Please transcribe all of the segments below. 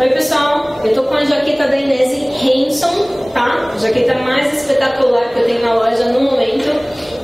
Oi pessoal, eu tô com a jaqueta da Inês Hanson, tá? Jaqueta mais espetacular que eu tenho na loja no momento.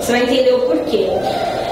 Você vai entender o porquê.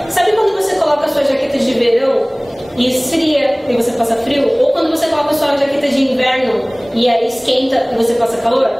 Sabe quando você coloca a sua jaqueta de verão e esfria e você passa frio? Ou quando você coloca a sua jaqueta de inverno e aí esquenta e você passa calor?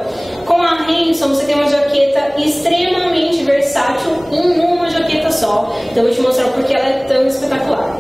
Com a Hanson você tem uma jaqueta extremamente versátil em uma jaqueta só. Então eu vou te mostrar porque ela é tão espetacular.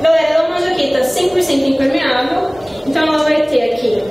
Galera, ela é uma jaqueta 100% impermeável, então ela vai ter aqui,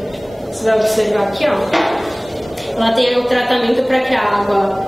você vai observar aqui, ó. Ela tem o tratamento para que a água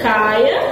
caia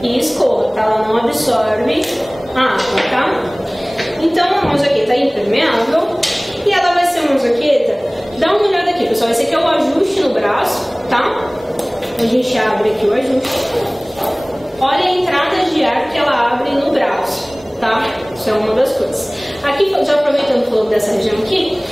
e escorra, tá? Ela não absorve a água, tá? Então é uma jaqueta impermeável e ela vai ser uma jaqueta. Dá uma olhada aqui, pessoal. Esse aqui é o ajuste no braço, tá? A gente abre aqui o ajuste. Olha a entrada de ar que ela abre no braço, tá? Isso é uma das coisas. Aqui, já aproveitando falou dessa região aqui,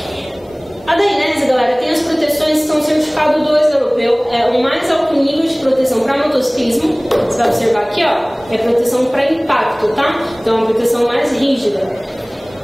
a da galera, tem as proteções que são certificado 2 europeu, é o mais alto nível de proteção para motociclismo. Você vai observar aqui, ó, é proteção para impacto, tá? Então é uma proteção mais rígida.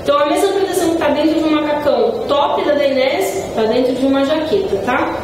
Então a mesma proteção que está dentro de um macacão top da Inés, está dentro de uma jaqueta, tá?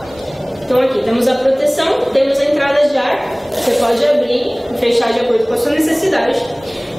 Então aqui temos a proteção, temos a entrada de ar, você pode abrir e fechar de acordo com a sua necessidade.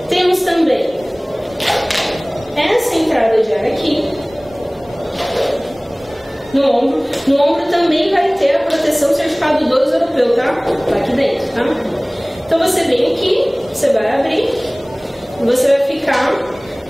Temos também essa entrada de ar aqui, no ombro. No ombro também vai ter a proteção certificado 2 europeu, tá? Tá aqui dentro, tá? Então você vem aqui, você vai abrir, você vai ficar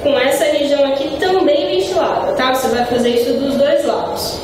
com essa região aqui também ventilada, tá? Você vai fazer isso dos dois lados.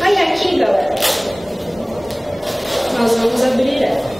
Aí aqui, galera, nós vamos abrir ela.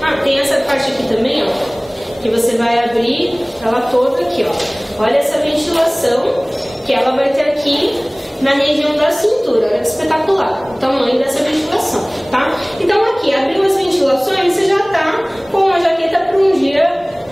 Ah, tem essa parte aqui também, ó, que você vai abrir ela toda aqui, ó. Olha essa ventilação que ela vai ter aqui na região da cintura. É espetacular o tamanho dessa ventilação, tá? Então aqui, abriu as ventilações, você já tá com a jaqueta para um dia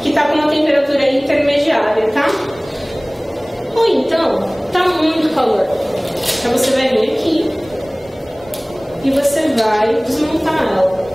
que tá com uma temperatura intermediária, tá? Ou então, tá muito calor. Então você vai vir aqui e você vai desmontar ela.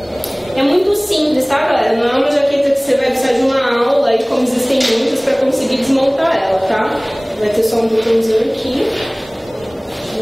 É muito simples, tá, galera? Não é uma jaqueta que você vai precisar de uma aula e como existem muitas para conseguir desmontar ela, tá? Vai ter só um botãozinho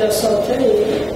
aqui. Já solta ele.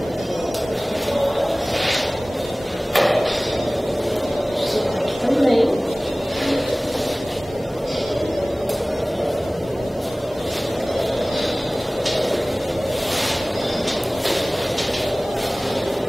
Também.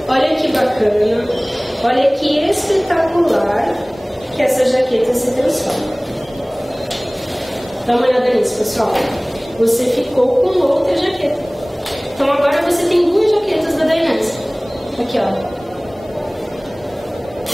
Olha que bacana, olha que espetacular que essa jaqueta se transforma. Dá uma olhada nisso, pessoal. Você ficou com outra jaqueta. Então agora você tem duas jaquetas da Dainese. Aqui, ó.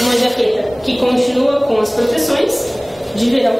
Uma jaqueta que continua com as proteções de verão,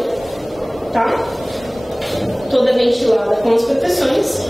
tá? Toda ventilada com as proteções.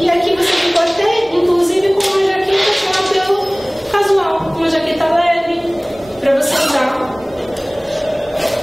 E aqui você ficou até, inclusive, com uma jaqueta com apelo casual, uma jaqueta leve, para você usar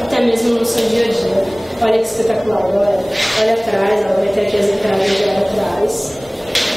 até mesmo no seu dia a dia. Olha que espetacular, galera. Olha atrás, ela vai ter aqui as entradas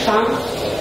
tá?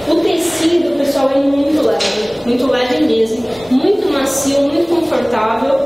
O tecido, pessoal, é muito leve, muito leve mesmo, muito macio, muito confortável.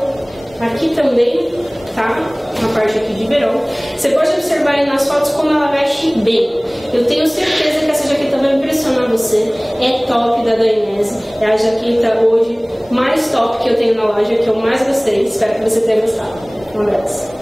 Aqui também, tá? Na parte aqui de verão. Você pode observar aí nas fotos como ela veste bem. Eu tenho certeza que essa jaqueta vai impressionar você. É top da Dainese. É a jaqueta hoje mais top que eu tenho na loja, que eu mais gostei. Espero que você tenha gostado. Um abraço.